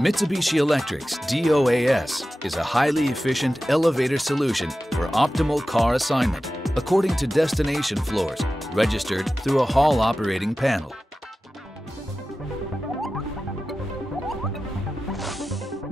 Mitsubishi Electric's DOAS is a highly efficient elevator solution for optimal car assignment according to destination floors registered through a hall operating panel.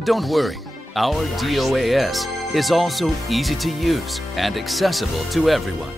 Don't worry, our DOAS is also easy to use and accessible to everyone.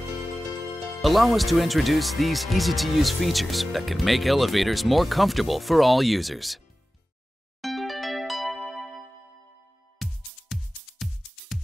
Allow us to introduce these easy-to-use features that can make elevators more comfortable for all users.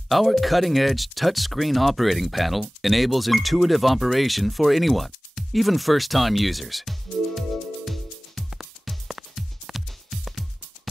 Our cutting-edge touchscreen operating panel enables intuitive operation for anyone, even first-time users.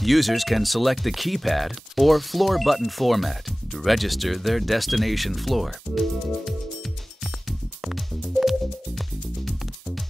Users can select the keypad or floor button format to register their destination floor.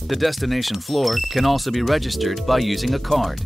The destination floor can also be registered by using a card.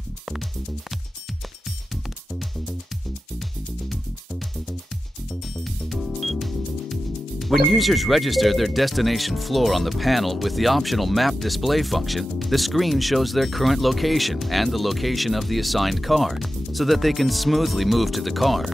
When users register their destination floor on the panel with the optional Map Display function, the screen shows their current location and the location of the assigned car, so that they can smoothly move to the car.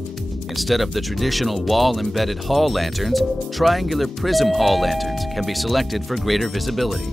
Instead of the traditional wall-embedded hall lanterns, triangular prism hall lanterns can be selected for greater visibility.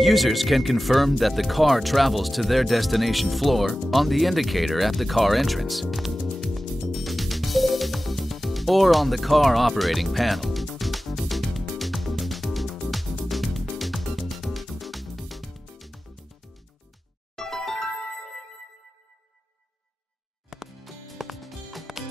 Users can confirm that the car travels to their destination floor on the indicator at the car entrance or on the car operating panel.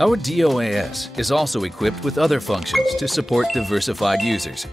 Our DOAS is also equipped with other functions to support diversified users.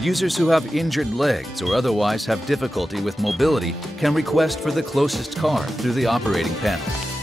Users who have injured legs or otherwise have difficulty with mobility can request for the closest car through the operating panel.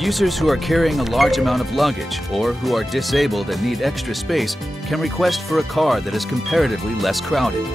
Users who are carrying a large amount of luggage or who are disabled and need extra space can request for a car that is comparatively less crowded.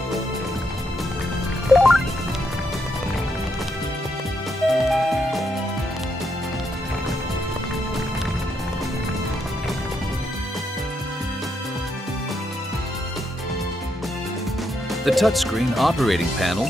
The touchscreen operating panel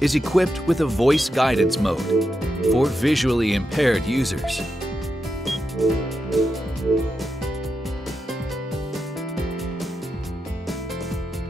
is equipped with a voice guidance mode for visually impaired users.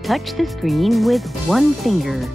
Touch the screen with one finger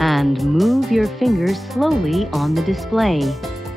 and move your fingers slowly on the display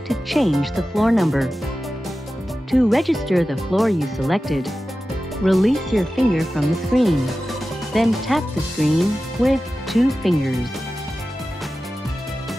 to change the floor number. To register the floor you selected, release your finger from the screen, then tap the screen with two fingers.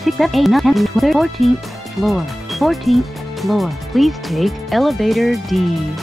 6, 8, 9, 10, 14th floor, 14th floor. Please take elevator D.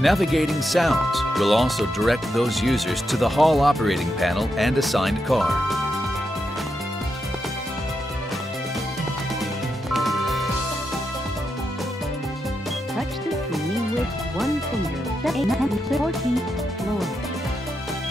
Navigating sounds will also direct those users to the hall operating panel and assigned car. Touch the screen with one finger. 14th floor.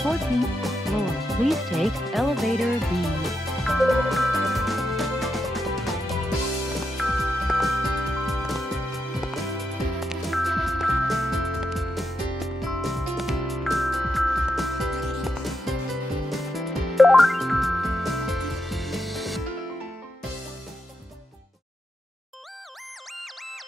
14th floor. Please take elevator B.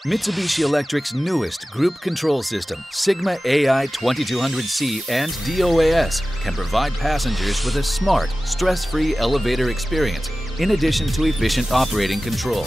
Mitsubishi Electric's newest group control system, Sigma AI 2200C and DOAS, can provide passengers with a smart, stress-free elevator experience in addition to efficient operating control.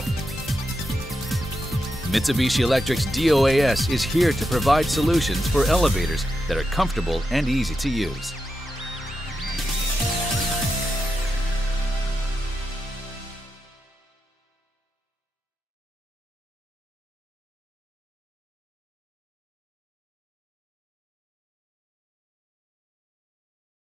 Mitsubishi Electric's DOAS is here to provide solutions for elevators that are comfortable and easy to use.